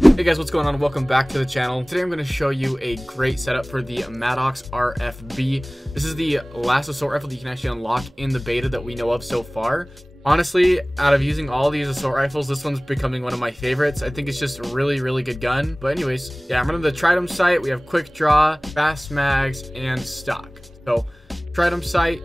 Hey guys, what's going on? Welcome back to the channel. Today I'm going to show you a great setup for the Maddox RFB. This is the last assault rifle that you can actually unlock in the beta that we know of so far. Honestly, out of using all these assault rifles, this one's becoming one of my favorites. I think it's just a really, really good gun. But anyways, yeah, I'm running the Tridem sight. We have quick draw, fast mags, and stock. So, Tridem sight,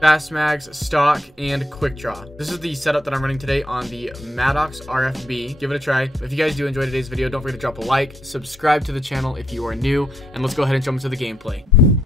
fast mags, stock, and quick draw. This is the setup that I'm running today on the Maddox RFB. Give it a try. If you guys do enjoy today's video, don't forget to drop a like, subscribe to the channel if you are new, and let's go ahead and jump into the gameplay.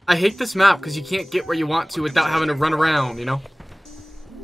I hate this map because you can't get where you want to without having to run around, you know?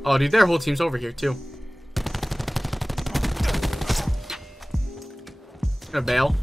Oh, dude, their whole team's over here, too. Gonna bail.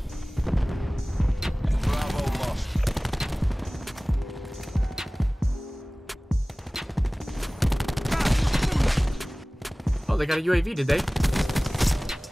They got a UAV, did they?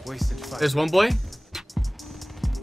Wasted fight. There's one boy.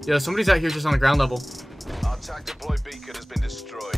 Yeah, somebody's out here just on the ground level. Our TAC deploy beacon has been destroyed.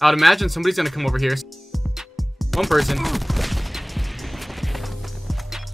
I would imagine somebody's gonna come over here. One person.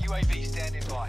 UAV standing by.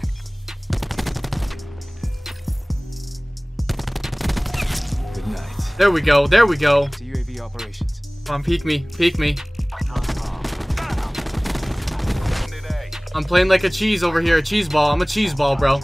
Good night. There we go. There we go. To UAV operations. Come on, peek me. Peek me. I'm playing like a cheese over here. A cheese ball. I'm a cheese ball, bro.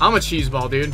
I'm a cheese ball, dude.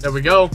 There we go.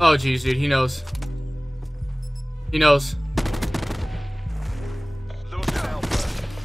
Oh, jeez, dude. He knows. He knows.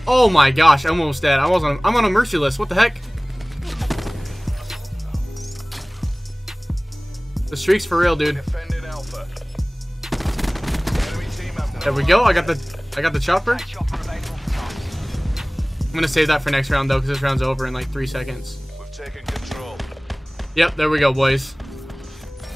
Oh my gosh, I'm almost dead. I was on. I'm on a mercy list. What the heck? The streak's for real, dude. Defended Alpha. Enemy team have There we go. I got the. I got the chopper. I'm gonna save that for next round though, because this round's over in like three seconds. We've taken control. Yep, there we go, boys.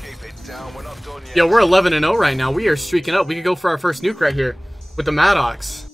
Keep it down. We're not done yet. Yo, we're 11 and 0 right now. We are streaking up. We could go for our first nuke right here with the Maddox.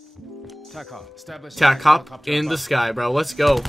TAC hop. Tac hop in the sky, bro. Let's go.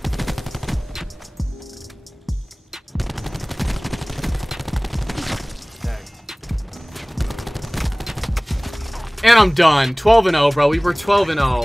And I'm done. 12 and 0, bro. We were 12 and 0.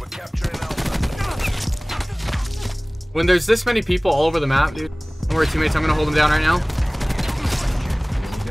We're capturing Alpha. When there's this many people all over the map, dude. Don't worry, teammates. I'm gonna hold them down right now. Enemy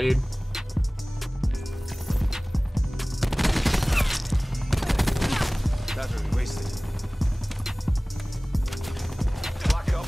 down.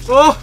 Oh!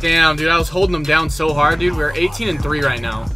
Damn, dude. I was holding them down so hard, dude. We're 18 and 3 right now.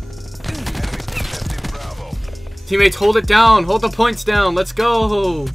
Teammates, hold it down. Hold the points down. Let's go.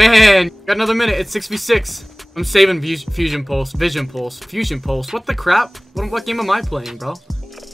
Man, got another minute. It's 6v6. I'm saving Fusion Pulse, Vision Pulse, Fusion Pulse. What the crap? What, what game am I playing, bro?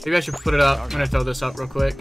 Maybe I should put it up. I'm gonna throw this up real quick.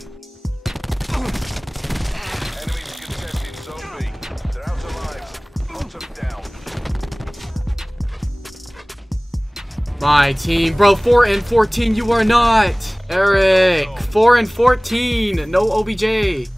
My team, bro. Four and 14. You are not, Eric. Four and 14. No OBJ.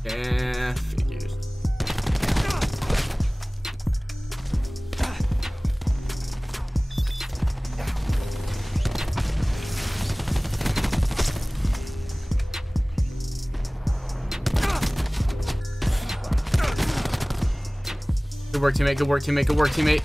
Good work, teammate. Good work, teammate. Good work, teammate.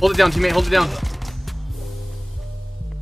Hold it down, teammate. Hold it down.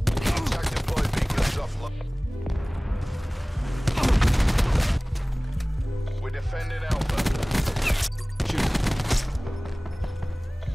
Attack deploy beacons offline. We're defending Alpha.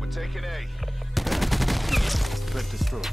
We're taking A. Threat destroyed.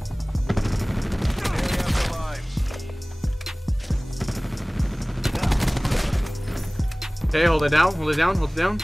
Nearly out of lives. Okay, hold it down. Hold it down. Hold it down.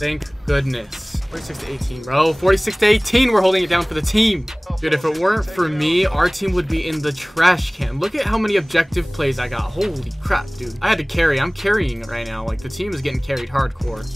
Thank goodness. 46 to 18, bro. 46 to 18. We're holding it down for the team. Dude, if it weren't for me, our team would be in the trash can. Look at how many objective plays I got. Holy crap, dude. I had to carry. I'm carrying right now. Like, the team is getting carried hardcore.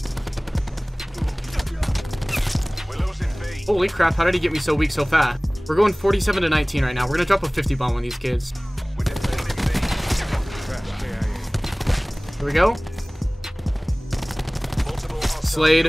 Holy crap, how did he get me so weak so fast? We're going 47 to 19 right now. We're gonna drop a 50 bomb on these kids. Here we go. Slade.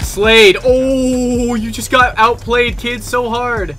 Slade. Oh, you just got outplayed, kids, so hard.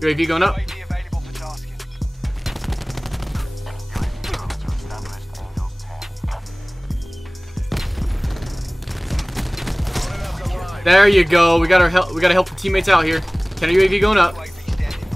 UAV going up. There you go. We got our help. We got to help the teammates out here. Can UAV going up? UAV standing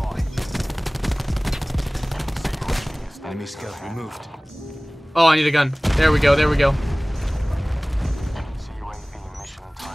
by. Enemy scout removed. Oh, I need a gun. There we go. There we go.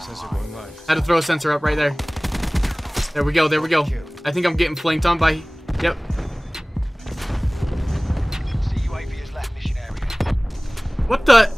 Sensor. Had to throw a sensor up right there. There we go. There we go. I think I'm getting flanked on by. Yep. CUAV has left mission area. What the?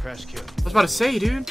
Crash kill. I was about to say, dude.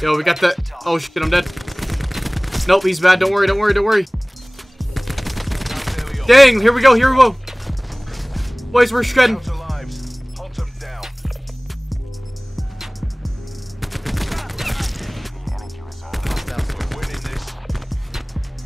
Yo, we got that. Oh shit, I'm dead. Nope, he's bad. Don't worry. Don't worry. Don't worry. Dang. Here we go. Here we go. Boys, we're shredding.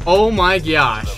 Oh my gosh.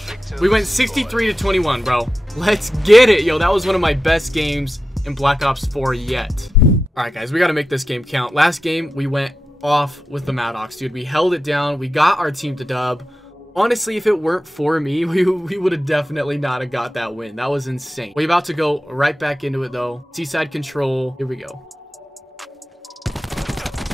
We went 63 to 21, bro. Let's get it, yo. That was one of my best games in Black Ops 4 yet. All right, guys, we got to make this game count. Last game, we went off with the Maddox, dude. We held it down. We got our team to dub. Honestly, if it weren't for me, we, we would have definitely not have got that win. That was insane. We're about to go right back into it, though. Seaside control. Here we go.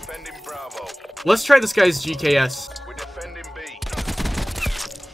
Defending Bravo. Let's try this guy's GKS. We're defending B.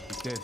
He's dead.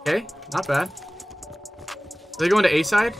Okay, not bad. Are they going to A side?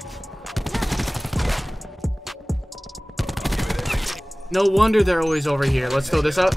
No wonder they're always over here. Let's throw this tasking.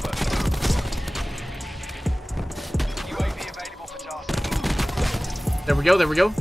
There we go, there we go.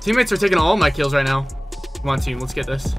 Teammates are taking all my kills right now. Come on, team, let's get this.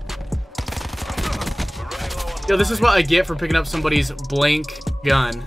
Yo, this is what I get for picking up somebody's blank gun.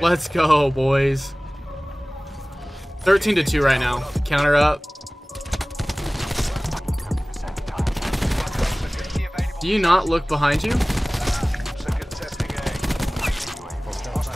Let's go, boys. 13 to 2 right now. Counter up. Do you not look behind you?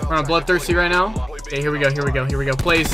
We're on bloodthirsty right now. Okay, here we go, here we go, here we go. Plays,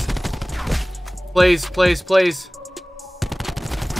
plays.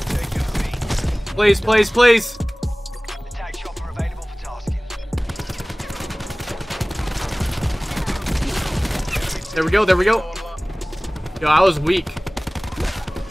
Taking B. Plays, plays, plays. There we go, there we go. Yo, I was weak.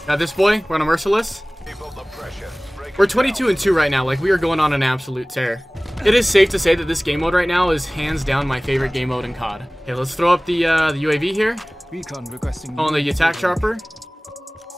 Got this boy. We're on a merciless. Keep up the pressure. Break We're 22 and 2 right now. Like, we are going on an absolute tear. It is safe to say that this game mode right now is hands down my favorite game mode in COD. Okay, let's throw up the uh, the UAV here. Recon requesting. On the attack chopper.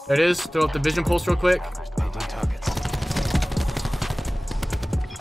There it is. Throw up the vision pulse real quick. Aiding targets.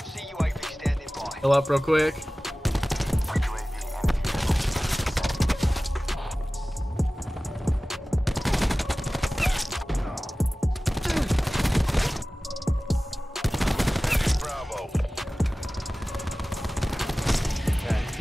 CUAV standing by. Fill up real quick.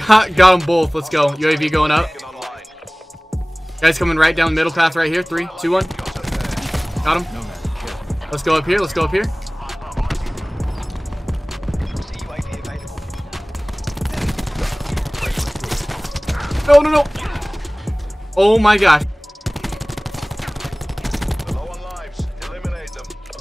Got them both. Let's go. UAV going up. Guys coming right down the middle path right here. Three, two, one. Got him. Let's go up here. Let's go up here. No, no, no. Oh my gosh.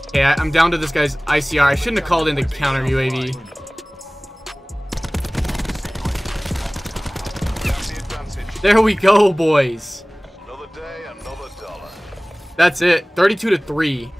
Okay, I'm down to this guy's ICR. I shouldn't have called in the counter UAV. There we go, boys. Another day, another dollar. That's it. 32 to 3.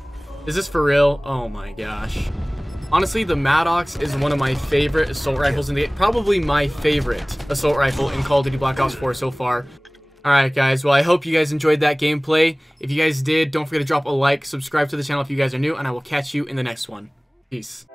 Is this for real? Oh my gosh. Honestly, the Maddox is one of my favorite assault rifles in the game. probably my favorite assault rifle in Call of Duty Black Ops 4 so far. Alright guys, well I hope you guys enjoyed that gameplay. If you guys did, don't forget to drop a like, subscribe to the channel if you guys are new, and I will catch you in the next one. Peace.